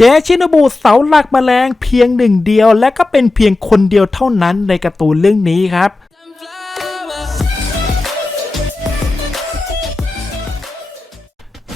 เจชินบุเสาหลักแมลงเพียงหนึ่งเดียว และก็เป็นเพียงคนเดียวเท่านั้นในการ์ตูนเรื่องนี้ครับ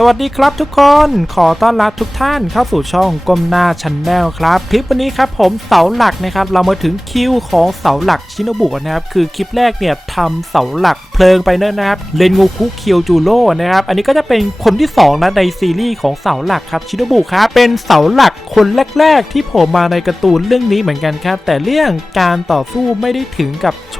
สวัสดีครับทุกคน ขอต้อนรับทุกท่านเข้าสู่ช่องกลมหน้าชันแนลครับคลิปวันนี้ครับผมเสาหลักนะครับเรามาถึงคิวของเสาหลักชินบุนะครับคือคลิปแรกเนี่ยทำเสาหลักเพลิงไปเนอะนะครับเลนงูคุเคียวจูโร่นะครับอันนี้ก็จะเป็นคนที่สองนะในซีรีส์ของเสาหลักครับชินบุครับเป็นเสาหลักคนแรก ๆ ที่โผลมาในการ์ตูนเรื่องนี้เหมือนกันครับแต่เรื่องการต่อสู้ไม่ได้ถึงกับโช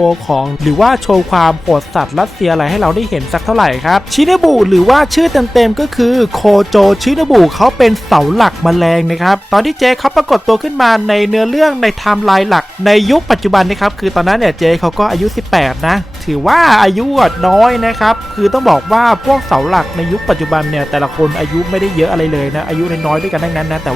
ว์ของ หรือว่าโชว์ความโหดสัตว์รัสเซียอะไรให้เราได้เห็นสักเท่าไหร่ครับชินบุหรือว่าชื่อเต็มๆก็คือโคโจชินบุเขาเป็นเสาหลักแมลงนะครับ ตอนที่เจเขาปรากฏตัวขึ้นมาในเนื้อเรื่องในไทม์ไลน์หลักในยุคปัจจุบันนะครับ คือตอนนั้นเนี่ยเจเขาก็อายุ 18 นะ ถือว่าอายุน้อยนะครับ คือต้องบอกว่าพวกเสาหลักในยุคปัจจุบันเนี่ยแต่ละคนอายุไม่ได้เยอะอะไรเลยนะอายุน้อยๆด้วยกันทั้งนั้นนะแต่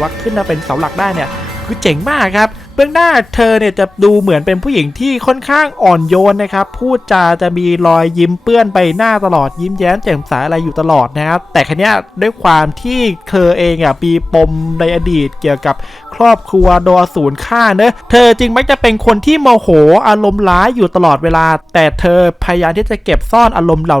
ว่าขึ้นมาเป็นเสาหลักได้เนี่ยคือเจ๋งมากครับ บื้องหน้าเธอเนี่ยจะดูเหมือนเป็นผู้หญิงที่ค่อนข้างอ่อนโยนนะครับ พูดจาจะมีรอยยิ้มเปื้อนใบหน้าตลอดยิ้มแย้มแจ่มใสอะไรอยู่ตลอดนะครับ แต่คันนี้ด้วยความที่เธอเองอะมีปมในอดีตเกี่ยวกับครอบครัวโดนอสูรฆ่าเนอะเธอจึงมักจะเป็นคนที่โมโหอารมณ์ร้ายอยู่ตลอดเวลา แต่เธอพยายามที่จะเก็บซ่อนอารมณ์เหล่า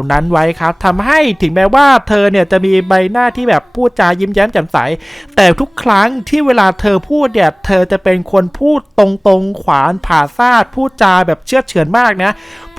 นั้นไว้ครับทำให้ถึงแม้ว่าเธอเนี่ยจะมีใบหน้าที่แบบพูดจายิ้มแย้มแจ่มใส แต่ทุกครั้งที่เวลาเธอพูดเนี่ยเธอจะเป็นคนพูดูดตรงๆ ขวานผ่าซาดพูดจาแบบเชื่อเฉือนมากนะ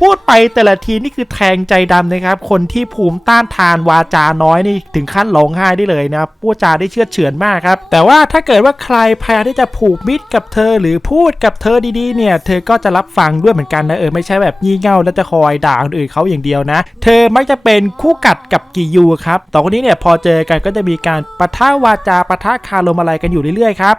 พูดไปแต่ละทีนี่คือแทงใจดำนะครับ คนที่ภูมิต้านทานวาจาน้อยนี่ถึงขั้นร้องไห้ได้เลยนะพูดจาได้เชื่อเฉือนมากครับ แต่ว่าถ้าเกิดว่าใครพยายามที่จะผูกมิตรกับเธอหรือพูดกับเธอดีๆ เนี่ย เธอก็จะรับฟังด้วยเหมือนกันนะเออไม่ใช่แบบงี่เง่าแล้วจะคอยด่าคนอื่นเขาอย่างเดียวนะ เธอมักจะเป็นคู่กัดกับกิยูครับต่อคนนี้เนี่ยพอเจอกันก็จะมีการปะทะวาจาปะทะคารมอะไรกันอยู่เรื่อยๆครับ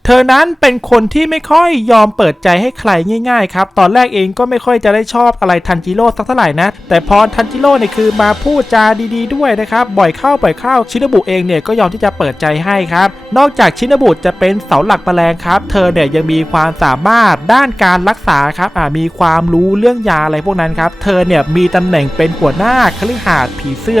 เธอนั้นเป็นคนที่ไม่ค่อยยอมเปิดใจให้ใครง่ายๆครับตอนแรกเองก็ไม่ค่อยจะได้ชอบอะไรทันนจิโร่สักเท่าไหร่นะ แต่พอทันจิโร่เนี่ยคือมาพูดจาดีๆ ด้วยนะครับ บ่อยเข้าบ่อยเข้าชินบุเองเนี่ยก็ยอมที่จะเปิดใจให้ครับ นอกจากชินบุจะเป็นเสาหลักแมลงครับ เธอเนี่ยยังมีความสามารถด้านการรักษาครับอ่ามีความรู้เรื่องยาอะไรพวกนั้นครับ เธอเนี่ยมีตำแหน่งเป็นหัวหน้าคฤหาสน์ผีเสื้อ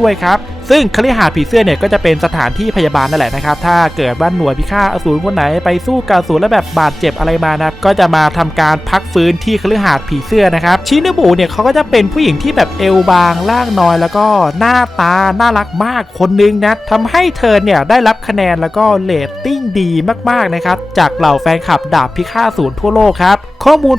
ด้วยครับ ซึ่งคฤหาสน์ผีเสื้อเนี่ยก็จะเป็นสถานที่พยาบาลนั่นแหละนะครับ ถ้าเกิดว่าหน่วยพิฆาตอสูรคนไหนไปสู้กับอสูรแล้วแบบบาดเจ็บอะไรมานะก็จะมาทำการพักฟื้นที่คฤหาสน์ผีเสื้อนะครับชินบุเนี่ยเขาก็จะเป็นผู้หญิงที่แบบเอวบางร่างน้อย แล้วก็หน้าตาน่ารักมากคนนึงนะทำให้เธอเนี่ยได้รับคะแนนแล้วก็เรตติ้งดีมากๆนะครับจากเหล่าแฟนคลับดาบพิฆาตอสูรทั่วโลกครับ ข้อมูล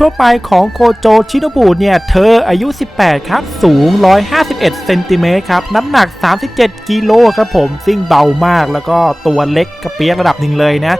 ทั่วไปของโคโจชินบุเนี่ย เธออายุ 18 ครับ สูง 151 เซนติเมตรครับ น้ำหนัก 37 กิโลครับผม ซึ่งเบามากแล้วก็ตัวเล็กกระเปียกระดับหนึ่งเลยนะ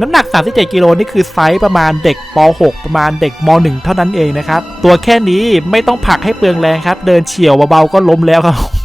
น้ำหนัก 37 กิโลนี่คือไซส์ประมาณเด็กป .6 ประมาณเด็กม .1 เท่านั้นเองนะครับ ตัวแค่นี้ไม่ต้องผลักให้เปลืองแรงครับ เดินเฉียวเบาๆก็ล้มแล้วครับ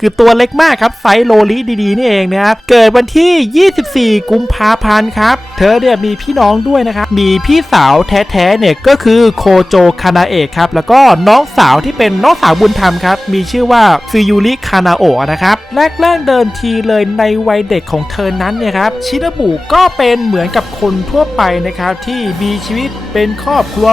คือตัวเล็กมากครับไซส์โลลิดีๆนี่เองนะครับเกิดวันที่ 24 กุมภาพันธ์ครับ เธอเนี่ยมีพี่น้องด้วยนะครับ มีพี่สาวแท้ๆเนี่ยก็คือโคโจคานาเอะครับ แล้วก็น้องสาวที่เป็นน้องสาวบุญธรรมครับ มีชื่อว่าฟิยูริคานาโอะนะครับแรกแรกเดินทีเลยในวัยเด็กของเธอนั้นเนี่ยครับชินบุก็เป็นเหมือนกับคนทั่วไปนะครับที่มีชีวิตเป็นครอบครัว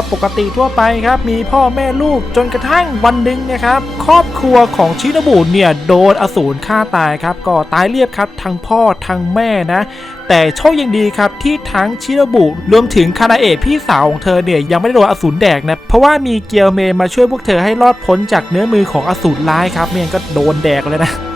ปกติทั่วไปครับมีพ่อแม่ลูกจนกระทั่งวันหนึ่งนะครับครอบครัวของชินบุเนี่ยโดนอสูรฆ่าตายครับ ก็ตายเรียบครับทั้งพ่อทั้งแม่นะ แต่โชคยังดีครับที่ทั้งชิระบุรวมถึงคานาเอะพี่สาวของเธอเนี่ยยังไม่ได้โดนอสูรแดกนะ เพราะว่ามีเกียวเมมาช่วยพวกเธอให้รอดพ้นจากเนื้อมือของอสูรร้ายครับไม่งั้นก็โดนแดกเลยนะ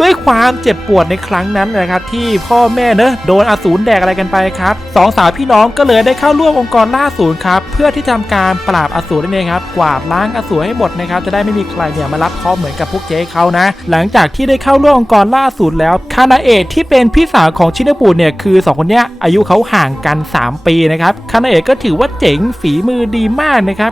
ด้วยความเจ็บปวดในครั้งนั้นนะครับที่พ่อแม่เนอะโดนอสูรแดกอะไรกันไปครับสองสาวพี่น้องก็เลยได้เข้าร่วมองค์กรล่าสูรครับเพื่อที่ทำการปราบอสูรนั่นเองครับกวาดล้างอสูรให้หมดนะครับจะได้ไม่มีใครเนี่ยมารับเคราะห์เหมือนกับพวกเจ๊เขานะ หลังจากที่ได้เข้าร่วมองค์กรล่าสูรแล้วคานาเอะที่เป็นพี่สาวของชินบุเนี่ยคือสองคนเนี้ยอายุเขาห่างกัน 3 ปีนะครับคานาเอะก็ถือว่าเจ๋งฝีมือดีมากนะครับ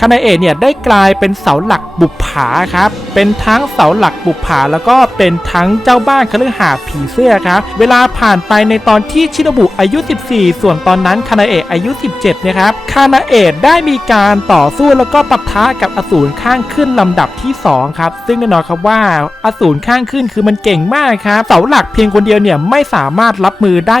คานาเอะเนี่ยได้กลายเป็นเสาหลักบุปผาครับเป็นทั้งเสาหลักบุปผาแล้วก็เป็นทั้งเจ้าบ้านคฤหาสน์ผีเสื้อครับ เวลาผ่านไปในตอนที่ชินบุอายุ 14 ส่วนตอนนั้นคานาเอะอายุ 17 นะครับ คานาเอะได้มีการต่อสู้แล้วก็ปะทะกับอสูรข้างขึ้นลำดับที่ 2 ครับ ซึ่งแน่นอนครับว่าอสูรข้างขึ้นคือมันเก่งมากครับ เสาหลักเพียงคนเดียวเนี่ยไม่สามารถรับมือได้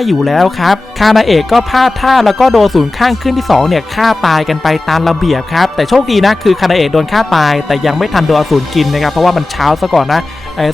อยู่แล้วครับ คานาเอะก็พลาดท่าแล้วก็โดนอสูรข้างขึ้นที่2เนี่ยฆ่าตายกันไปตามระเบียบครับ แต่โชคดีนะคือคานาเอะโดนฆ่าตาย แต่ยังไม่ทันโดนอสูรกินนะครับเพราะว่ามันเช้าซะก่อนนะ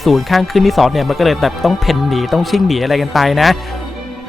ศูนย์ข้างขึ้นที่สองเนี่ยมันก็เลยแบบต้องเพ่นหนีต้องชิ่งหนีอะไรกันไปนะ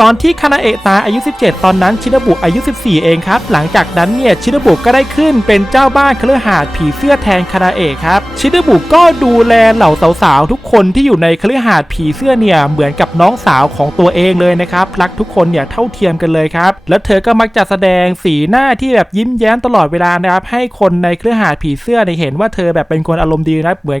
ตอนที่คานาเอะตายอายุ 17 ตอนนั้นชินบุอายุ 14 เองครับ หลังจากนั้นเนี่ยชินบุก็ได้ขึ้นเป็นเจ้าบ้านเครือหาสน์ผีเสื้อแทนคานาเอะครับ ชินบุก็ดูแลเหล่าสาวๆทุกคนที่อยู่ในเครือหาสน์ผีเสื้อเนี่ยเหมือนกับน้องสาวของตัวเองเลยนะครับรักทุกคนเนี่ยเท่าเทียมกันเลยครับ แล้วเธอก็มักจะแสดงสีหน้าที่แบบยิ้มแย้มตลอดเวลานะครับให้คนในเครือหาสน์ผีเสื้อเนี่ยเห็นว่าเธอแบบเป็นคนอารมณ์ดีนะเหมือน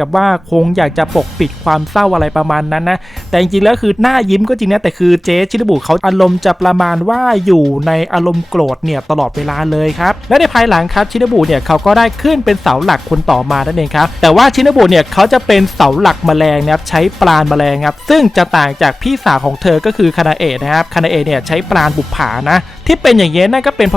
กับว่าคงอยากจะปกปิดความเศร้าอะไรประมาณนั้นนะแต่จริงๆแล้วคือหน้ายิ้มก็จริงนะแต่คือเจ๊ชินบุเขาอารมณ์จะประมาณว่าอยู่ในอารมณ์โกรธเนี่ยตลอดเวลาเลยครับและในภายหลังครับชินบุเนี่ยเขาก็ได้ขึ้นเป็นเสาหลักคนต่อมานั่นเองครับแต่ว่าชินบุเนี่ยเขาจะเป็นเสาหลักแมลงนะครับใช้ปราณแมลงครับซึ่งจะต่างจากพี่สาวของเธอก็คือคานาเอะนะครับคานาเอะเนี่ยใช้ปราณบุปผานะที่เป็นอย่างเงี้ยนั่นก็เป็นเพ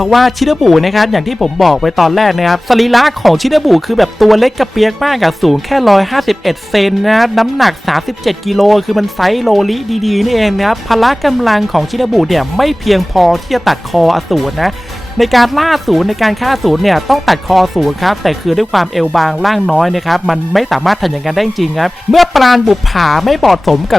ราะว่าชิดะบุนะครับอย่างที่ผมบอกไปตอนแรกนะครับสรีระของชิดะบุคือแบบตัวเล็กกระเปียกมากกับสูงแค่ 151 เซนนะครับน้ำหนัก 37 กิโลคือมันไซส์โลลิดีๆนี่เองนะครับพละกำลังของชิดะบุเนี่ยไม่เพียงพอที่จะตัดคออสูรนะ ในการล่าศูนย์ในการฆ่าศูนย์เนี่ยต้องตัดคอศูนย์ครับแต่คือด้วยความเอวบางร่างน้อยนะครับมันไม่สามารถทำอย่างนั้นได้จริงครับเมื่อปราณบุปผาไม่เหมาะสมกั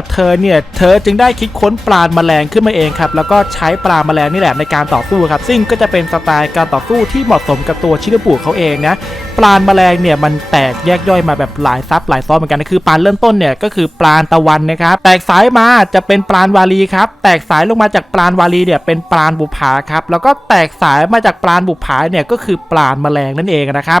บเธอเนี่ยเธอจึงได้คิดค้นปราณแมลงขึ้นมาเองครับแล้วก็ใช้ปราณแมลงนี่แหละในการต่อสู้ครับซึ่งก็จะเป็นสไตล์การต่อสู้ที่เหมาะสมกับตัวชินบุเขาเองนะปราณแมลงเนี่ยมันแตกแยกย่อยมาแบบหลายซับหลายซ้อนเหมือนกันนะคือปราณเริ่มต้นเนี่ยก็คือปราณตะวันนะครับแตกสายมาจะเป็นปราณวาลีครับแตกสายลงมาจากปราณวาลีเนี่ยเป็นปราณบุปผาครับแล้วก็แตกสายมาจากปราณบุปผาเนี่ยก็คือปราณแมลงนั่นเองนะครับ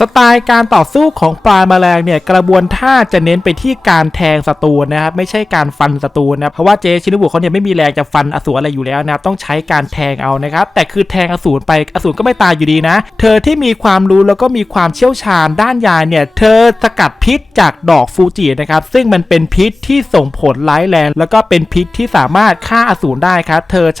สไตล์การต่อสู้ของปราณแมลงเนี่ยกระบวนท่าจะเน้นไปที่การแทงศัตรูนะครับไม่ใช่การฟันศัตรูนะเพราะว่าเจชินบุเขาเนี่ยไม่มีแรงจะฟันอสูรอะไรอยู่แล้วนะครับต้องใช้การแทงเอานะครับแต่คือแทงอสูรไปอสูรก็ไม่ตายอยู่ดีนะ เธอที่มีความรู้แล้วก็มีความเชี่ยวชาญด้านยาเนี่ยเธอสกัดพิษจากดอกฟูจินะครับซึ่งมันเป็นพิษที่ส่งผลร้ายแรงแล้วก็เป็นพิษที่สามารถฆ่าอสูรได้ครับเธอใ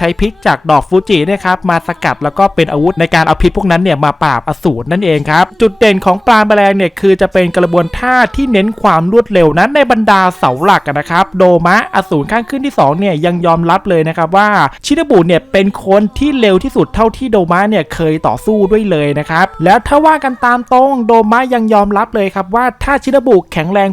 ช้พิษจากดอกฟูจิเนะครับมาสกัดแล้วก็เป็นอาวุธในการเอาพิษพวกนั้นเนี่ยมาปราบอสูรนั่นเองครับ จุดเด่นของปลาแมลงเนี่ยคือจะเป็นกระบวนท่าที่เน้นความรวดเร็วนั้นในบรรดาเสาหลักนะครับ โดมะอสูรข้างขึ้นที่สองเนี่ยยังยอมรับเลยนะครับว่าชินบุเนี่ยเป็นคนที่เร็วที่สุดเท่าที่โดมะเนี่ยเคยต่อสู้ด้วยเลยนะครับ แล้วถ้าว่ากันตามตรงโดมะยังยอมรับเลยครับว่าถ้าชินบุแข็งแรง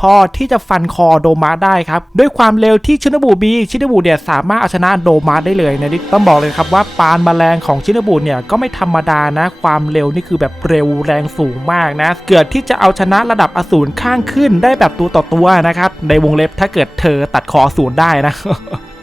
พอที่จะฟันคอโดมะได้ครับด้วยความเร็วที่ชินบุมีชินบุเนี่ยสามารถเอาชนะโดมะได้เลยนะต้องบอกเลยครับว่าปานแมลงของชินบุเนี่ยก็ไม่ธรรมดานะ ความเร็วนี่คือแบบเร็วแรงสูงมากนะ เกิดที่จะเอาชนะระดับอสูรข้างขึ้นได้แบบตัวต่อตัวนะครับ ในวงเล็บถ้าเกิดเธอตัดคออสูรได้นะ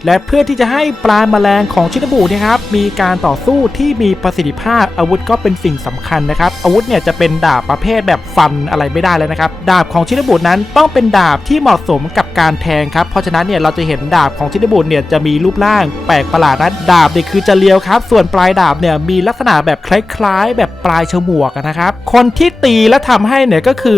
และเพื่อที่จะให้ปลาแมลงของชินบุเนี่ยครับมีการต่อสู้ที่มีประสิทธิภาพอาวุธก็เป็นสิ่งสำคัญนะครับ อาวุธเนี่ยจะเป็นดาบประเภทแบบฟันอะไรไม่ได้เลยนะครับ ดาบของชินบุนั้นต้องเป็นดาบที่เหมาะสมกับการแทงครับ เพราะฉะนั้นเนี่ยเราจะเห็นดาบของชินบุเนี่ยจะมีรูปร่างแปลกประหลาดนะดาบเนี่ยคือจะเลียวครับ ส่วนปลายดาบเนี่ยมีลักษณะแบบคล้ายๆ แบบปลายฉมวกนะครับ คนที่ตีและทำให้เนี่ยก็คือ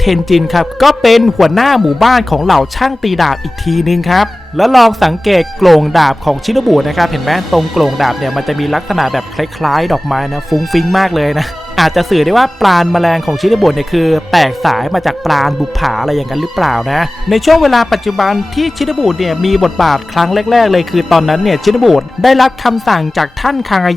เทนจินครับก็ เป็นหัวหน้าหมู่บ้านของเหล่าช่างตีดาบอีกทีนึงครับ แล้วลองสังเกตโกลงดาบของชินบุนะครับ เห็นไหมตรงโกลงดาบเนี่ยมันจะมีลักษณะแบบคล้ายๆ ดอกไม้นะ ฟุ้งฟิ้งมากเลยนะ อาจจะสื่อได้ว่าปราณแมลงของชินบุเนี่ยคือ แตกสายมาจากปราณบุปผาอะไรอย่างนั้นหรือเปล่านะ ในช่วงเวลาปัจจุบันที่ชินบุเนี่ยมีบทบาทครั้งแรก ๆ เลยคือตอนนั้นเนี่ยชินบุได้รับคำสั่งจากท่านคางา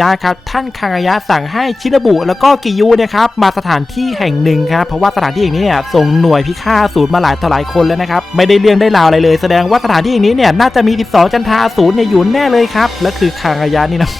ยะครับท่านคางายะสั่งให้ชินบุแล้วก็กิยูเนี่ยครับมาสถานที่แห่งหนึ่งครับเพราะว่าสถานที่แห่งนี้เนี่ยส่งหน่วยพิฆาตอสูรมาหลายต่อหลายคนแล้วนะครับไม่ได้เรื่องได้ราวอะไรเลยแสดงว่าสถานที่แห่งนี้เนี่ยน่าจะมี 12 จันทราอสูรเนี่ยอยู่แน่เลยครับและคือคางายะนี่นะ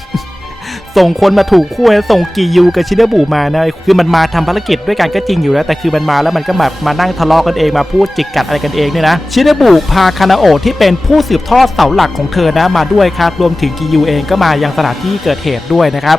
ส่งคนมาถูกคู่นะส่งกียูกับชินบุมานะคือมันมาทำภารกิจด้วยกันก็จริงอยู่แล้วแต่คือมันมาแล้วมันก็แบบมานั่งทะเลาะกันเองมาพูดจิกกัดอะไรกันเองเนี่ยนะชินบุพาคานาโอที่เป็นผู้สืบทอดเสาหลักของเธอนะมาด้วยครับรวมถึงกียูเองก็มายังสถานที่เกิดเหตุด้วยนะครับ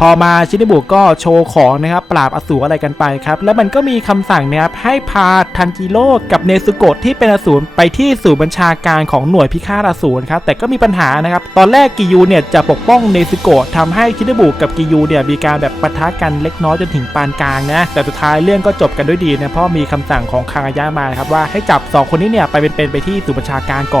พอมาชินบุก็โชว์ของนะครับปราบอสูรอะไรกันไปครับ แล้วมันก็มีคำสั่งนะครับให้พาทันจิโร่กับเนซุโกะที่เป็นอสูรไปที่ศูนย์บัญชาการของหน่วยพิฆาตอสูรครับแต่ก็มีปัญหานะครับตอนแรกกิยูเนี่ยจะปกป้องเนซุโกะทำให้ชินบุกับกิยูเนี่ยมีการแบบปะทะกันเล็กน้อยจนถึงปานกลางนะแต่สุดท้ายเรื่องก็จบกันด้วยดีนะเพราะมีคำสั่งของคางายะมาครับว่าให้จับสองคนนี้เนี่ยไปเป็นๆไปที่ศูนย์บัญชาการก่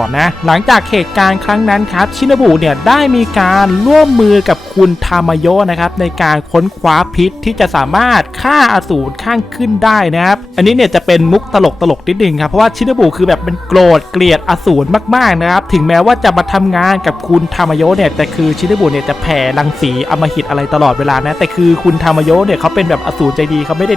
อนนะ หลังจากเหตุการณ์ครั้งนั้นครับชินบุเนี่ยได้มีการร่วมมือกับคุณทามายโยนะครับนะครับในการค้นคว้าพิษที่จะสามารถฆ่าอสูรข้างขึ้นได้นะครับอันนี้เนี่ยจะเป็นมุกตลกตลกนิดนึงครับเพราะว่าชินบุคือแบบเป็นโกรธเกลียดอสูรมากๆนะครับถึงแม้ว่าจะมาทำงานกับคุณทามายเนี่ยแต่คือชินบุเนี่ยจะแผ่รังสีอมหิตอะไรตลอดเวลานะแต่คือคุณทามายเนี่ยเขาเป็นแบบอสูรใจดีเขาไม่ได้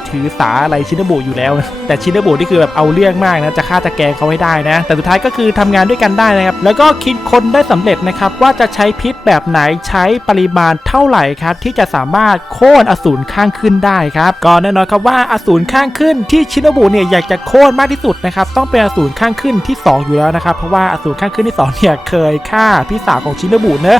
ถือสาอะไรชินบุอยู่แล้ว แต่ชินบุนี่คือแบบเอาเรื่องมากนะจะฆ่าจะแกงเขาให้ได้นะ แต่สุดท้ายก็คือทำงานด้วยกันได้นะครับแล้วก็คิดคนได้สำเร็จนะครับว่าจะใช้พิษแบบไหนใช้ปริมาณเท่าไหร่ครับที่จะสามารถโค่นอสูรข้างขึ้นได้ครับก็แน่นอนครับว่าอสูรข้างขึ้นที่ชินบุเนี่ยอยากจะโค่นมากที่สุดนะครับต้องเป็นอสูรข้างขึ้นที่ 2 อยู่แล้วนะครับเพราะว่าอสูรข้างขึ้นที่2เนี่ยเคยฆ่าพี่สาวของชินบุเนอะ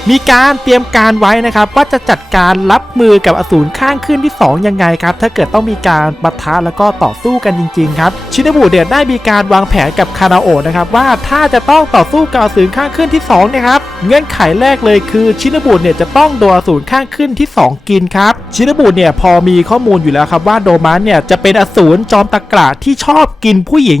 มีการเตรียมการไว้นะครับว่าจะจัดการรับมือกับอสูรข้างขึ้นที่ 2 ยังไงครับถ้าเกิดต้องมีการปะทะแล้วก็ต่อสู้กันจริงๆครับชินบุเนี่ยได้มีการวางแผนกับคานาโอะนะครับว่าถ้าจะต้องต่อสู้กับอสูรข้างขึ้นที่2เนะครับเงื่อนไขแรกเลยคือชินบุเนี่ยจะต้องโดนอสูรข้างขึ้นที่ 2กินครับชินบุเนี่ยพอมีข้อมูลอยู่แล้วครับว่าโดมันเนี่ยจะเป็นอสูรจอมตะกร้าที่ชอบกินผู้หญิง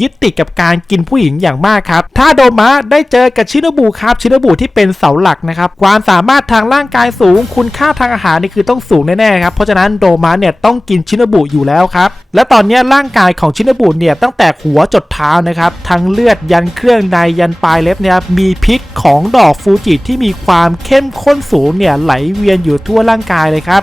ยึดติดกับการกินผู้หญิงอย่างมากครับถ้าโดมะได้เจอกับชินบุครับชินบุที่เป็นเสาหลักนะครับความสามารถทางร่างกายสูง คุณค่าทางอาหารนี่คือต้องสูงแน่ๆครับเพราะฉะนั้นโดมะเนี่ยต้องกินชินบุอยู่แล้วครับและตอนนี้ร่างกายของชินบุเนี่ยตั้งแต่หัวจดเท้านะครับทั้งเลือดยันเครื่องในยันปลายเล็บเนี่ยมีพิษของดอกฟูจิที่มีความเข้มข้นสูงเนี่ยไหลเวียนอยู่ทั่วร่างกายเลยครับ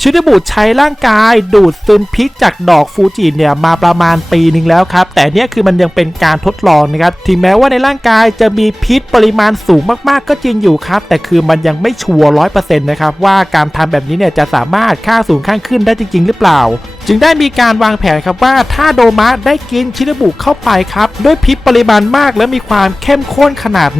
ชินบุใช้ร่างกายดูดซึมพิษจากดอกฟูจิเนี่ยมาประมาณปีหนึ่งแล้วครับ แต่เนี่ยคือมันยังเป็นการทดลองนะครับถึงแม้ว่าในร่างกายจะมีพิษปริมาณสูงมากๆ ก็จริงอยู่ครับ แต่คือมันยังไม่ชัวร์ร้อยเปอร์เซ็นต์นะครับว่าการทำแบบนี้เนี่ยจะสามารถฆ่าสูงข้างขึ้นได้จริง ๆ หรือเปล่า จึงได้มีการวางแผนครับว่าถ้าโดมะได้กินชินบุเข้าไปครับด้วยพิษปริมาณมากและมีความเข้มข้นขนาด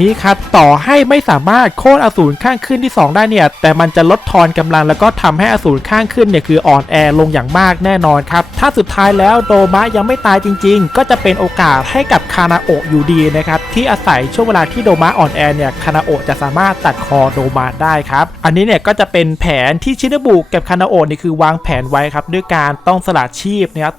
นี้ครับต่อให้ไม่สามารถโค่นอสูรข้างขึ้นที่ 2 ได้เนี่ยแต่มันจะลดทอนกำลังแล้วก็ททำให้อสูรข้างขึ้นเนี่ยคืออ่อนแอลงอย่างมากแน่นอนครับ ถ้าสุดท้ายแล้วโดมะยังไม่ตายจริง ๆ ก็จะเป็นโอกาสให้กับคานาโอะอยู่ดีนะครับที่อาศัยช่วงเวลาที่โดมะอ่อนแอเนี่ยคานาโอะจะสามารถตัดคอโดมะได้ครับอันนี้เนี่ยก็จะเป็นแผนที่ชินบุกับคานาโอะนี่คือวางแผนไว้ครับด้วยการต้องสละชีพนะครับ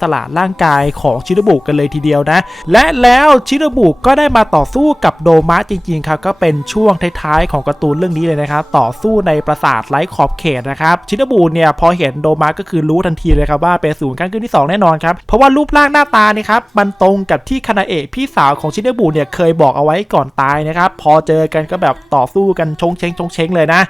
สละร่างกายของชินบุกันเลยทีเดียวนะ และแล้วชินบุก็ได้มาต่อสู้กับโดมะจริงๆครับก็เป็นช่วงท้ายๆของการ์ตูนเรื่องนี้เลยนะครับต่อสู้ในปราสาทไร้ขอบเขตนะครับชินบูลเนี่ยพอเห็นโดมาก็คือรู้ทันทีเลยครับว่าเป็นศูนย์ข้างขึ้นที่สองแน่นอนครับ เพราะว่ารูปร่างหน้าตานี่ครับมันตรงกับที่คณาเอะพี่สาวของชินบูลเนี่ยเคยบอกเอาไว้ก่อนตายนะครับพอเจอกันก็แบบต่อสู้กันชงเชงชงเชงเลยนะ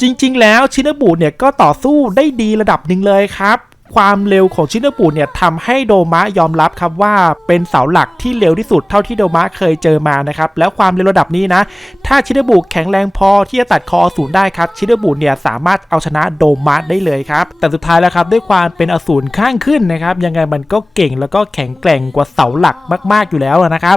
จริง ๆ แล้วชินบูลเนี่ยก็ต่อสู้ได้ดีระดับหนึ่งเลยครับ ความเร็วของชินบุเนี่ยทำให้โดมะยอมรับครับว่าเป็นเสาหลักที่เร็วที่สุดเท่าที่โดมะเคยเจอมานะครับแล้วความเร็วระดับนี้นะ ถ้าชินบุแข็งแรงพอที่จะตัดคออสูรได้ครับชินบุเนี่ยสามารถเอาชนะโดมะได้เลยครับแต่สุดท้ายแล้วครับด้วยความเป็นอสูรข้างขึ้นนะครับยังไงมันก็เก่งแล้วก็แข็งแกร่งกว่าเสาหลักมาก ๆอยู่แล้วนะครับ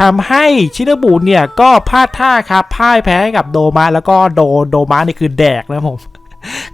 ทำให้ชินบุเนี่ยก็พลาดท่าครับพ่ายแพ้ให้กับโดมะแล้วก็โดโดมะนี่คือแดกนะผม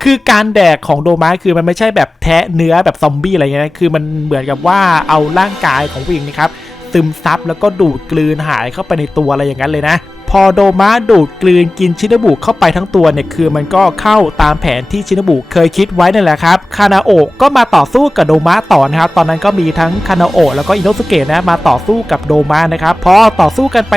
คือการแดกของโดมาคือมันไม่ใช่แบบแทะเนื้อแบบซอมบี้อะไรเงี้ยนะคือมันเหมือนกับว่าเอาร่างกายของผู้หญิงนี่ครับซึมซับแล้วก็ดูดกลืนหายเข้าไปในตัวอะไรอย่างนั้นเลยนะ พอโดมาดูดกลืนกินชินบุเข้าไปทั้งตัวเนี่ยคือมันก็เข้าตามแผนที่ชินบุเคยคิดไว้นั่นแหละครับคานาโอะก็มาต่อสู้กับโดมาต่อนะครับตอนนั้นก็มีทั้งคานาโอะแล้วก็อินโนสุเกะนะมาต่อสู้กับโดมานะครับพอต่อสู้กันไป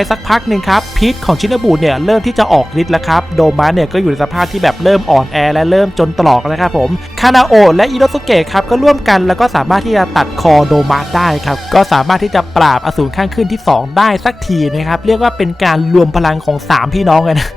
สักพักหนึ่งครับพิษของชินบุเนี่ยเริ่มที่จะออกฤทธิ์แล้วครับโดมาเนี่ยก็อยู่ในสภาพที่แบบเริ่มอ่อนแอและเริ่มจนตรอกแล้วครับผมคานาโอะและอินโนสุเกะครับก็ร่วมกันแล้วก็สามารถที่จะตัดคอโดมาได้ครับก็สามารถที่จะปราบอสูรข้างขึ้นที่ 2 ได้สักทีนะครับเรียกว่าเป็นการรวมพลังของ 3 พี่น้องกันนะ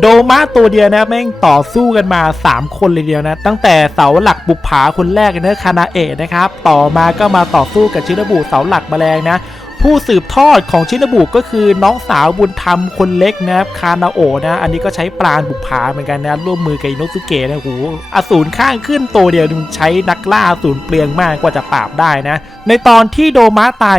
โดมาตัวเดียวนะแม่งต่อสู้กันมา 3 คนเลยเดียวนะ ตั้งแต่เสาหลักบุปผาคนแรกนะคานาเอะนะครับ ต่อมาก็มาต่อสู้กับชินบุเสาหลักแมลงนะ ผู้สืบทอดของชินบุก็คือน้องสาวบุญธรรมคนเล็กนะครับคานาโอนะ อันนี้ก็ใช้ปราณบุปผาเหมือนกันนะร่วมมือกับอิโนสุเกะนะโหอสูรข้างขึ้นตัวเดียวมันใช้นักล่าอสูรเปลืองมากกว่าจะปราบได้นะในตอนที่โดมะตาย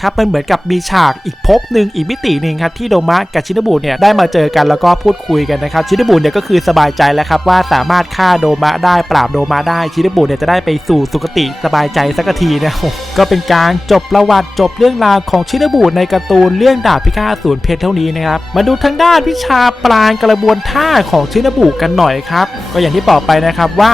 ครับมันเหมือนกับมีฉากอีกภพหนึ่งอีกมิติหนึ่งครับที่โดมะกับชินบุเนี่ยได้มาเจอกันแล้วก็พูดคุยกันนะครับชินบุเนี่ยก็คือสบายใจแล้วครับว่าสามารถฆ่าโดมะได้ปราบโดมะได้ชินบุเนี่ยจะได้ไปสู่สุคติสบายใจสักทีนะก็เป็นการจบประวัติจบเรื่องราวของชินบุในการ์ตูนเรื่องดาบพิฆาตอสูรเพชรเท่านี้นะครับมาดูทางด้านวิชาปราณกระบวนท่าของชินบุกันหน่อยครับก็อย่างที่บอกไปนะครับว่า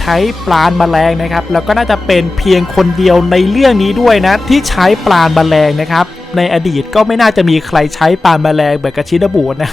ใช้ปราณแมลงนะครับแล้วก็น่าจะเป็นเพียงคนเดียวในเรื่องนี้ด้วยนะที่ใช้ปลาบแมลงนะครับ ในอดีตก็ไม่น่าจะมีใครใช้ปลาบแมลงเบบกับชินบุนะ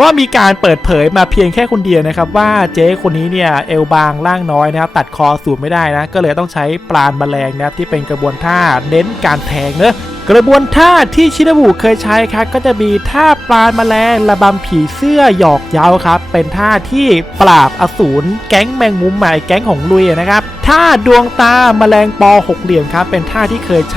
ว่ามีการเปิดเผยมาเพียงแค่คนเดียวนะครับ ว่าเจ๊คนนี้เนี่ยเอวบางร่างน้อยนะครับ ตัดคอสูบไม่ได้นะ ก็เลยต้องใช้ปลาณแมลงนะครับที่เป็นกระบวนท่าเน้นการแทงเนอะ กระบวนท่าที่ชินบุเคยใช้ครับก็จะมีท่าปลาแมลงระบำผีเสื้อหยอกเย้าครับ เป็นท่าที่ปราบอสูรแก๊งแมงมุมใหม่แก๊งของลุยนะครับท่าดวงตาแมลงปอหกเหลี่ยมครับ เป็นท่าที่เคยใ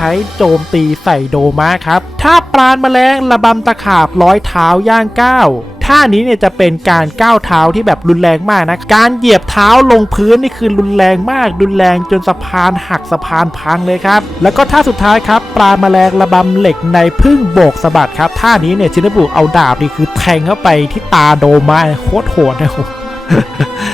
ช้โจมตีใส่โดมาครับท่าปลาแมลงระบำตะขาบร้อยเท้าย่างก้าว ท่านี้เนี่ยจะเป็นการก้าวเท้าที่แบบรุนแรงมากนะ การเหยียบเท้าลงพื้นนี่คือรุนแรงมาก รุนแรงจนสะพานหักสะพานพังเลยครับ แล้วก็ท่าสุดท้ายครับ ปลาแมลงระบำเหล็กในพึ่งโบกสะบัดครับ ท่านี้เนี่ยชินบุเอาดาบนี่คือแทงเข้าไปที่ตาโดมาโคตรโหดนะโห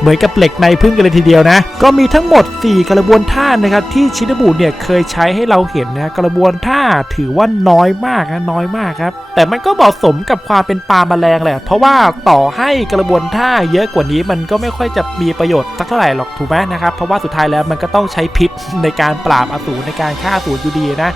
เหมือนกับเหล็กในพึ่งกันเลยทีเดียวนะ ก็มีทั้งหมด 4 กระบวนท่านะครับที่ชินบุเนี่ยเคยใช้ให้เราเห็นนะกระบวนท่าถือว่าน้อยมากนะน้อยมากครับ แต่มันก็เหมาะสมกับความเป็นปลาแมลงแหละ เพราะว่าต่อให้กระบวนท่าเยอะกว่านี้มันก็ไม่ค่อยจะมีประโยชน์สักเท่าไหร่หรอกถูกไหมนะครับเพราะว่าสุดท้ายแล้วมันก็ต้องใช้พิษในการปราบอสูรในการฆ่าอสูรอยู่ดีนะ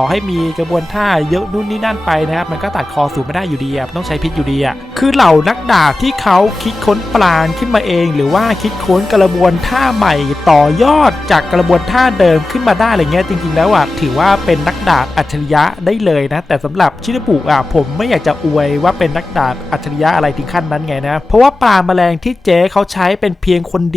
ต่อให้มีกระบวนท่าเยอะนู่นนี่นั่นไปนะครับ มันก็ตัดคอสูงไม่ได้อยู่ดีอะต้องใช้พิษอยู่ดีอะคือเหล่านักดาบที่เขาคิดค้นปราณขึ้นมาเอง หรือว่าคิดค้นกระบวนท่าใหม่ต่อยอดจากกระบวนท่าเดิมขึ้นมาได้อะไรเงี้ยจริง ๆ แล้วอะถือว่าเป็นนักดาบอัจฉริยะได้เลยนะ แต่สำหรับชินบุอะผมไม่อยากจะอวยว่าเป็นนักดาบอัจฉริยะอะไรถึงขั้นนั้นไงนะ เพราะว่าปลาแมลงที่เจ๊เขาใช้เป็นเพียงคนเ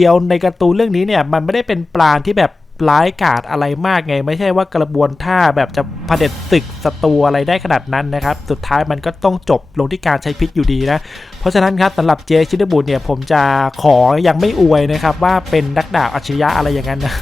ดียวในการ์ตูนเรื่องนี้เนี่ยมันไม่ได้เป็นปลาที่แบบ ร้ายกาจอะไรมากไง ไม่ใช่ว่ากระบวนท่าแบบจะเผด็จศึกศัตรูอะไรได้ขนาดนั้นนะครับ สุดท้ายมันก็ต้องจบลงที่การใช้พิษอยู่ดีนะ เพราะฉะนั้นครับสำหรับเจชิดบุตรเนี่ยผมจะขอยังไม่อวยนะครับว่าเป็นนักดาบอัจฉริยะอะไรอย่างนั้นนะ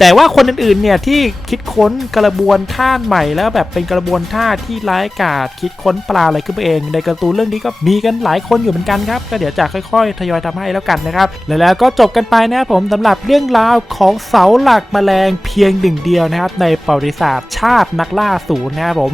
แต่ว่าคนอื่นๆเนี่ยที่คิดค้นกระบวนท่าใหม่แล้วแบบเป็นกระบวนท่าที่ร้ายกาจคิดค้นปลาอะไรขึ้นมาเอง ในการ์ตูนเรื่องนี้ก็มีกันหลายคนอยู่เหมือนกันครับ ก็เดี๋ยวจะค่อยๆ ทยอยทำให้แล้วกันนะครับและแล้วก็จบกันไปนะครับผมสำหรับเรื่องราวของเสาหลักแมลงเพียงหนึ่งเดียวนะครับในประวัติศาสตร์ชาตินักล่าศูนย์นะครับผม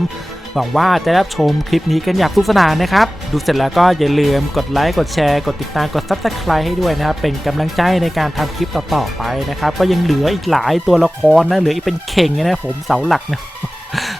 หวังว่าจะได้รับชมคลิปนี้กันอย่างสนุกสนานนะครับ ดูเสร็จแล้วก็อย่าลืมกดไลค์ กดแชร์ กดติดตาม กด subscribe ให้ด้วยนะครับ เป็นกำลังใจในการทำคลิปต่อๆไปนะครับ ก็ยังเหลืออีกหลายตัวละครนะ เหลืออีกเป็นเข่งนะผมเสาหลักนะ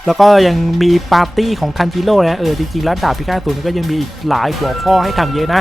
แล้วก็ยังมีปาร์ตี้ของทันจิโร่นะ เออ จริงๆ แล้วดาบพิฆาตศูนย์ก็ยังมีอีกหลายหัวข้อให้ทำเยอะนะ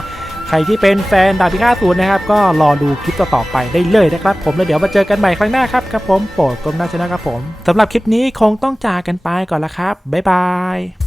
ใครที่เป็นแฟนดาบพิฆาตศูนย์นะครับก็รอดูคลิปต่อๆไปได้เลยนะครับผมแล้วเดี๋ยวมาเจอกันใหม่ครั้งหน้าครับครับผมโปรดกรมหน้าชนะครับผมสำหรับคลิปนี้คงต้องจากกันไปก่อนละครับบ๊ายบาย